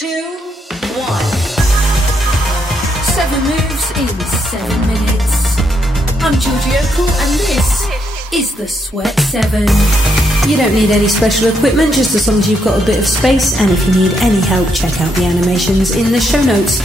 two, one. Seven moves in seven minutes. I'm Georgie Okell and this is the Sweat 7. You don't need any special equipment, just as long as you've got a bit of space. And if you need any help, check out the animations in the show notes.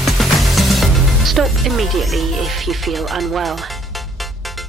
Stop immediately if you feel unwell.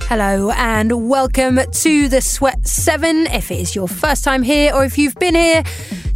Hello and welcome to the Sweat 7. If it is your first time here or if you've been here,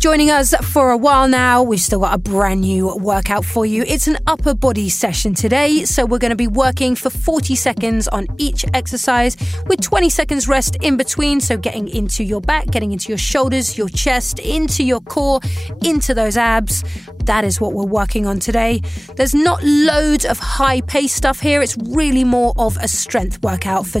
Joining us for a while now, we've still got a brand new workout for you. It's an upper body session today, so we're going to be working for 40 seconds on each exercise with 20 seconds rest in between. So, getting into your back, getting into your shoulders, your chest, into your core, into those abs. That is what we're working on today. There's not loads of high pace stuff here, it's really more of a strength workout for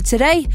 today.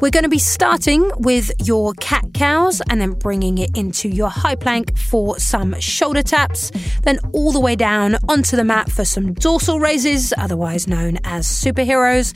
We're going to be starting with your cat cows and then bringing it into your high plank for some shoulder taps, then all the way down onto the mat for some dorsal raises, otherwise known as superheroes.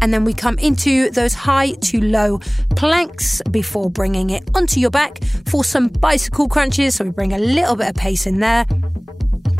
And then we come into those high to low planks before bringing it onto your back for some bicycle crunches. So we bring a little bit of pace in there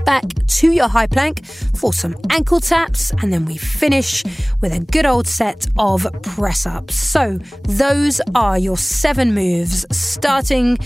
back to your high plank for some ankle taps, and then we finish with a good old set of press ups. So, those are your seven moves, starting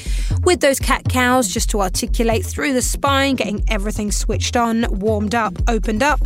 with those cat cows just to articulate through the spine, getting everything switched on, warmed up, opened up.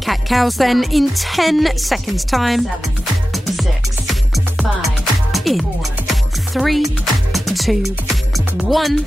Cat cows then in 10 seconds' time. Seven. Six. Five. In Four. three, two, one.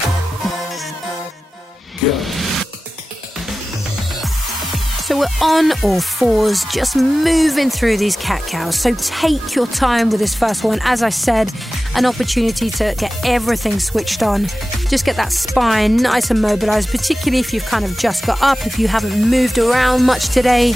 So we're on all fours, just moving through these cat cows. So take your time with this first one. As I said, an opportunity to get everything switched on. Just get that spine nice and mobilized, particularly if you've kind of just got up, if you haven't moved around much today.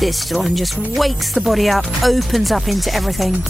This one just wakes the body up, opens up into everything,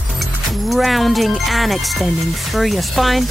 rounding and extending through your spine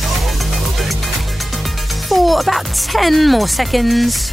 for about 10 more seconds.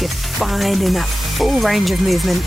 Good, finding that full range of movement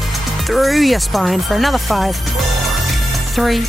through your spine for another five, three,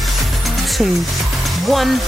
two, one.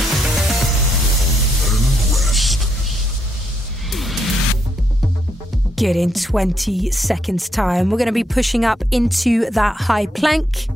Good, in 20 seconds' time, we're going to be pushing up into that high plank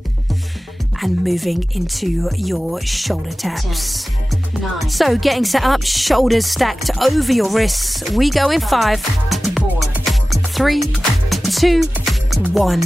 and moving into your shoulder taps. Nine. So, getting set up, shoulders stacked over your wrists. We go in five, Four. three, two, one.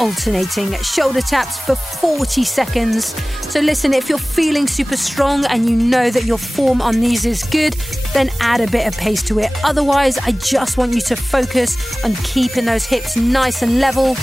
Alternating shoulder taps for 40 seconds. So, listen, if you're feeling super strong and you know that your form on these is good, then add a bit of pace to it. Otherwise, I just want you to focus on keeping those hips nice and level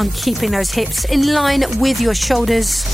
on keeping those hips in line with your shoulders,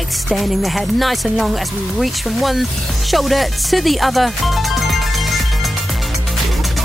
extending the head nice and long as we reach from one shoulder to the other.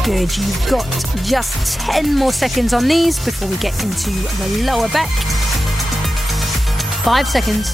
Good, you've got just 10 more seconds on these before we get into the lower back. Five seconds.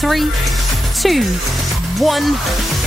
Three, two, one.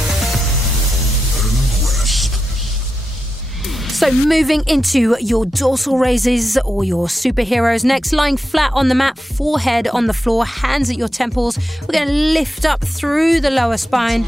So, moving into your dorsal raises or your superheroes next, lying flat on the mat, forehead on the floor, hands at your temples. We're going to lift up through the lower spine.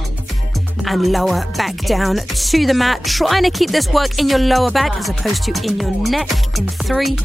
and lower back down to the mat. Trying to keep this work in your lower back as opposed to in your neck. In three,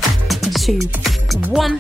two, one.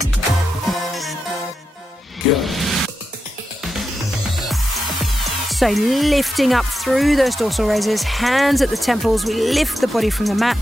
So lifting up through those dorsal raises, hands at the temples, we lift the body from the mat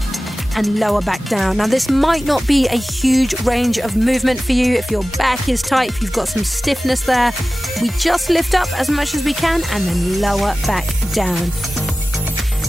and lower back down. Now, this might not be a huge range of movement for you if your back is tight, if you've got some stiffness there. We just lift up as much as we can and then lower back down.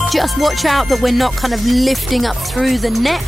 Just watch out that we're not kind of lifting up through the neck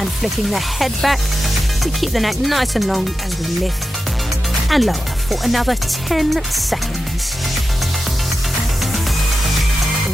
and flicking the head back. We keep the neck nice and long as we lift and lower for another 10 seconds.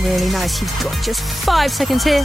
Really nice. You've got just five seconds here.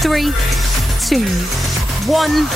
Three, two, one.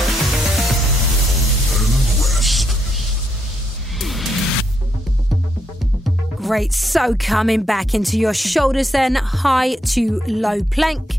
Great. So coming back into your shoulders then, high to low plank.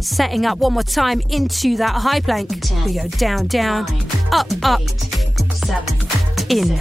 Setting up one more time into that high plank. we go down, down, up, up, seven, in.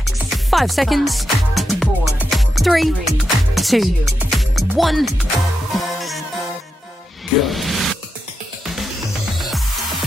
Five seconds. four, Three, two, one.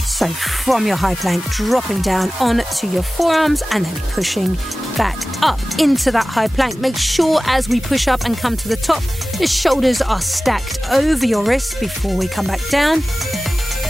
So from your high plank, dropping down onto your forearms and then pushing back up into that high plank. Make sure as we push up and come to the top, the shoulders are stacked over your wrists before we come back down.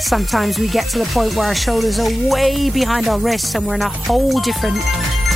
Sometimes we get to the point where our shoulders are way behind our wrists and we're in a whole different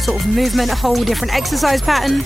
sort of movement, a whole different exercise pattern.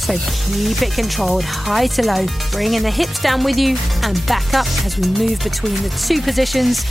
So keep it controlled, high to low, bringing the hips down with you and back up as we move between the two positions.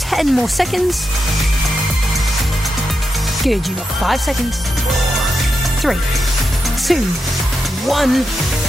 10 more seconds. Good, you got five seconds. Three, two, one.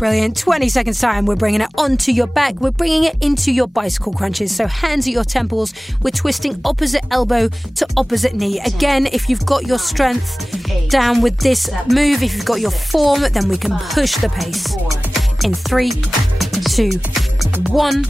Brilliant. 20 seconds time. We're bringing it onto your back. We're bringing it into your bicycle crunches. So hands at your temples. We're twisting opposite elbow to opposite knee. Again, if you've got your strength down with this move, if you've got your form, then we can push the pace. In three, two, one.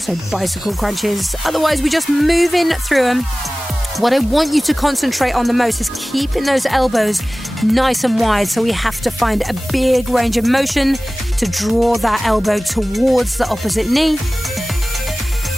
So bicycle crunches. Otherwise, we're just moving through them. What I want you to concentrate on the most is keeping those elbows nice and wide. So we have to find a big range of motion to draw that elbow towards the opposite knee.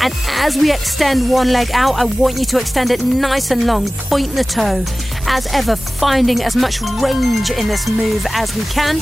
And as we extend one leg out, I want you to extend it nice and long. Point the toe. As ever, finding as much range in this move as we can.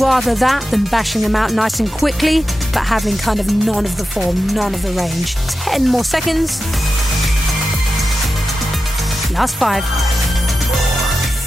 Rather that than bashing them out nice and quickly, but having kind of none of the form, none of the range. 10 more seconds. Last five.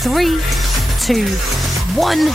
Three, two, one.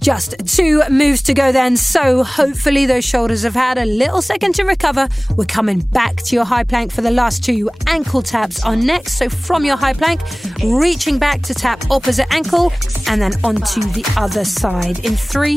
Just two moves to go then. So hopefully those shoulders have had a little second to recover. We're coming back to your high plank for the last two. Ankle taps are next. So from your high plank, reaching back to tap opposite ankle and then onto the other side in three,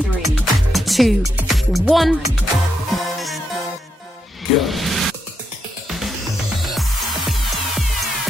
two, one.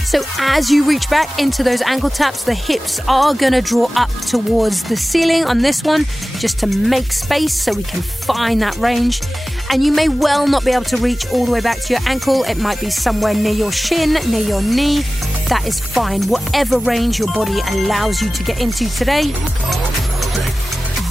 So as you reach back into those ankle taps, the hips are going to draw up towards the ceiling on this one, just to make space so we can find that range. And you may well not be able to reach all the way back to your ankle. It might be somewhere near your shin, near your knee. That is fine. Whatever range your body allows you to get into today,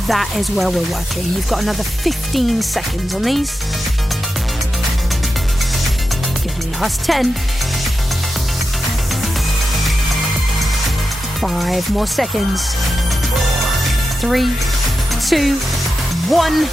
that is where we're working. You've got another 15 seconds on these. Last 10. Five more seconds. Three, two, one.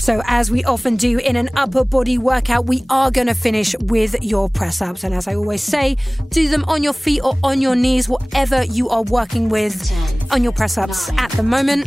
So, as we often do in an upper body workout, we are going to finish with your press ups. And as I always say, do them on your feet or on your knees, whatever you are working with on your press ups at the moment.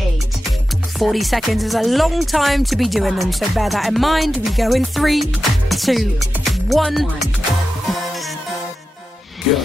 40 seconds is a long time to be doing them, so bear that in mind. We go in three, two, one. Go.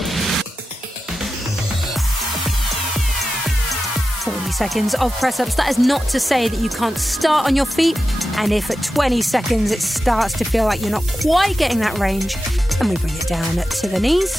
40 seconds of press ups. That is not to say that you can't start on your feet. And if at 20 seconds it starts to feel like you're not quite getting that range, then we bring it down to the knees.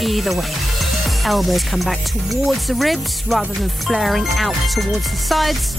Either way. Elbows come back towards the ribs rather than flaring out towards the sides.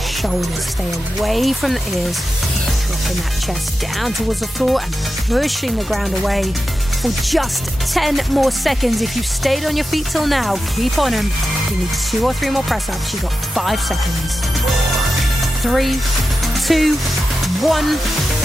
Shoulders stay away from the ears. Dropping that chest down towards the floor and pushing the ground away for just 10 more seconds. If you stayed on your feet till now, keep on them. You need two or three more press ups. You've got five seconds. Three, two, one.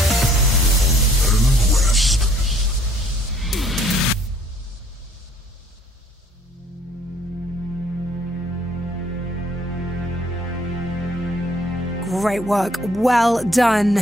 Great work. Well done.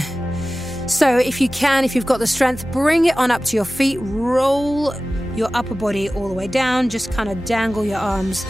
So, if you can, if you've got the strength, bring it on up to your feet. Roll your upper body all the way down. Just kind of dangle your arms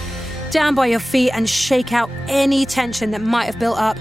down by your feet and shake out any tension that might have built up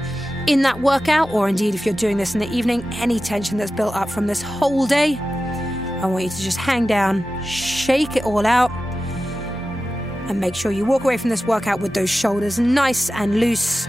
in that workout, or indeed, if you're doing this in the evening, any tension that's built up from this whole day. I want you to just hang down, shake it all out, and make sure you walk away from this workout with those shoulders nice and loose.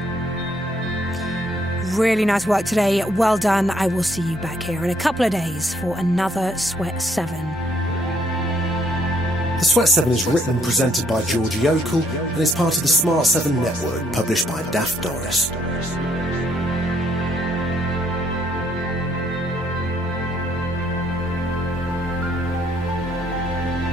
Really nice work today. Well done. I will see you back here in a couple of days for another Sweat 7. The Sweat 7 is written and presented by Georgie Okell and is part of the Smart 7 network published by Daft Doris.